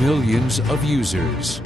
millions of users.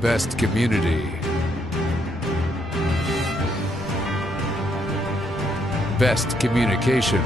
Best community. Best communication.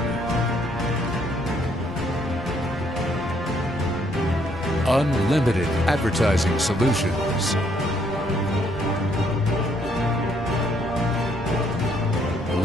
Unlimited advertising solutions.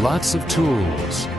Lots of tools.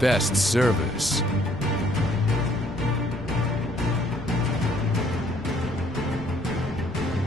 Best service.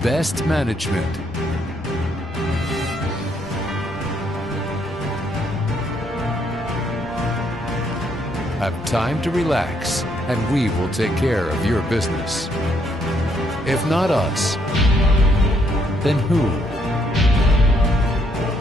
Best management. Have time to relax, and we will take care of your business. If not us, then who?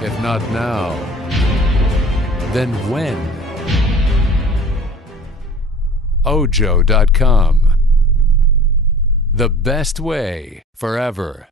If not now, then when? Ojooo.com. The best way forever.